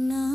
No.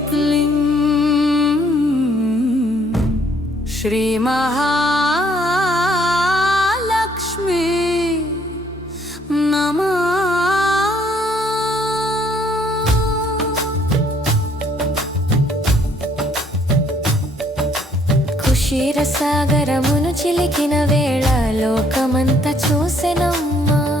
సాగరమును చిలికిన వేళ లోకమంత చూసెనమ్మా.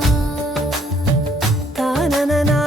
తానననా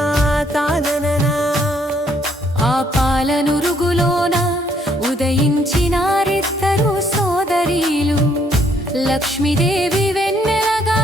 తానననా. ఆ పాలను రుగులోన ఉదయించినారిద్దరు సోదరీలు లక్ష్మీదేవి వెన్నెలగా.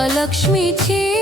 అలక్ష్మి చీ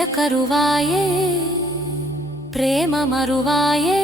జయ కరువాయే ప్రేమ మరువాయే.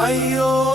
అయ్యో.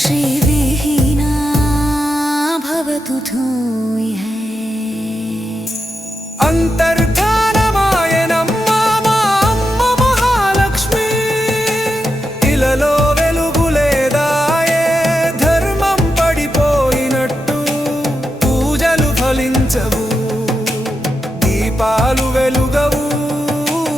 श्रीविहीना भवतु